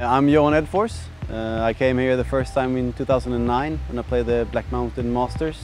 I'm Johan Edfors. Uh, I came here the first time in 2009 when I played the Black Mountain Masters.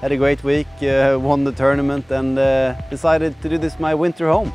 Had a great week, uh, won the tournament and uh, decided to do this my winter home.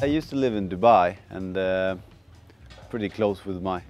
I used to live in Dubai and uh, pretty close with my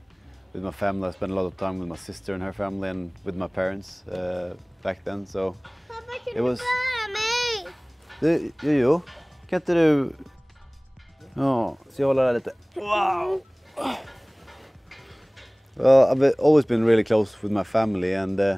with my family. I spent a lot of time with my sister and her family and with my parents uh, back then. So Pappa, kan Det du var- bära mig? du, Jojo, kan inte du... Ja, ska jag hålla där lite? Wow! Well, I've always been really close with my family and uh,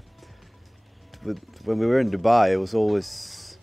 when we were in Dubai it was always...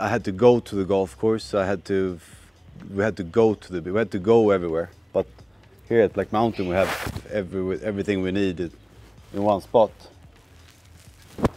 I had to go to the golf course, I had to... We had to go to the... We had to go everywhere. But here at Black Mountain we have every, everything we need in one spot.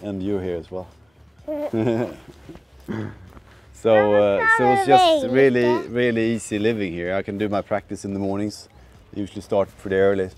And you're here as well. so, uh, so it's just really, really easy living here. I can do my practice in the mornings. I usually start pretty early,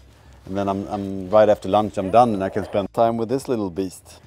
and then I'm, I'm right after lunch. I'm done, and I can spend time with this little beast.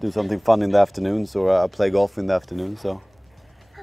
Do something fun in the afternoons, or I play golf in the afternoon. So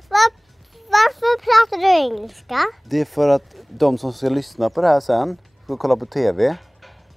Var, varför pratar du engelska? det är för att de som ska lyssna på det här sen, ska kolla på TV,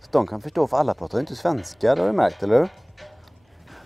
så de kan förstå. För alla pratar ju inte svenska, det har du märkt, eller hur?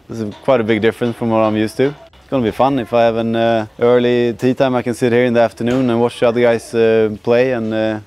This is quite a big difference from what I'm used to. It's gonna be fun if I have an uh, early tee time. I can sit here in the afternoon and watch the other guys uh, play and uh,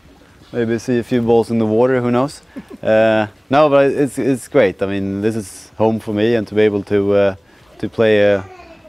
maybe see a few balls in the water. Who knows? Uh, no, but it's it's great. I mean, this is home for me, and to be able to uh, to play a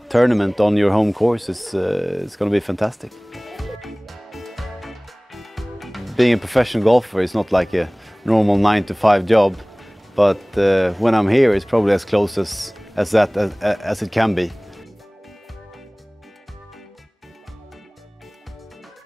tournament on your home course is uh, it's going to be fantastic. Being a professional golfer is not like a normal nine to five job, but when I'm here, it's probably as close as as that as, as it can be.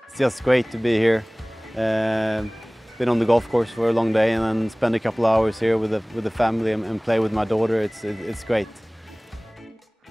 It's just great to be here. Uh, been on the golf course for a long day and then spend a couple hours here with the with the family and, and play with my daughter. It's it, it's great.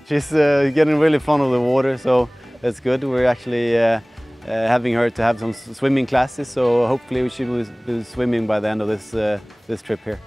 She's uh, getting really fond of the water, so that's good. We're actually uh, uh, having her to have some swimming classes, so hopefully she will be swimming by the end of this uh, this trip here.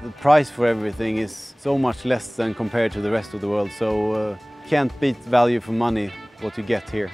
The price for everything is so much less than compared to the rest of the world, so uh, can't beat value for money what you get here.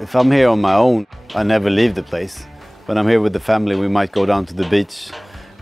If I'm here on my own, I never leave the place. When I'm here with the family, we might go down to the beach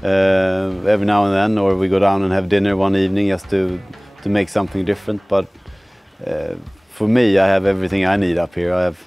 uh, every now and then, or we go down and have dinner one evening just to to make something different. But uh, for me, I have everything I need up here. I have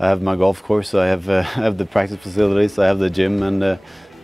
I have my golf course, I have uh, I have the practice facilities, I have the gym and uh,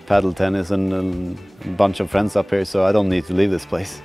paddle tennis and, a bunch of friends up here, so I don't need to leave this place.